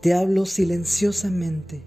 Te hablo silenciosamente,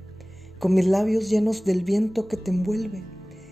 con mis labios llenos del viento que te envuelve.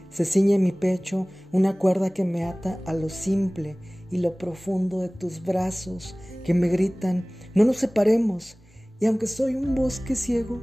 Se ciñe en mi pecho una cuerda que me ata a lo simple y lo profundo de tus brazos que me gritan, no nos separemos. Y aunque soy un bosque ciego,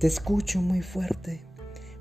te escucho muy fuerte.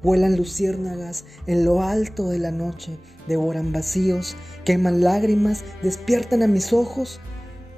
Vuelan luciérnagas en lo alto de la noche, devoran vacíos, queman lágrimas, despiertan a mis ojos.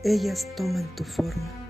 Ellas toman tu forma.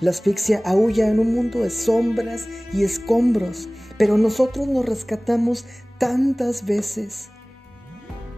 La asfixia aúlla en un mundo de sombras y escombros, pero nosotros nos rescatamos tantas veces.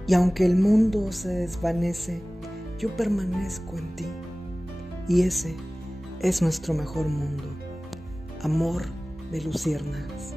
Y aunque el mundo se desvanece, yo permanezco en ti. Y ese es nuestro mejor mundo. Amor de luciérnagas.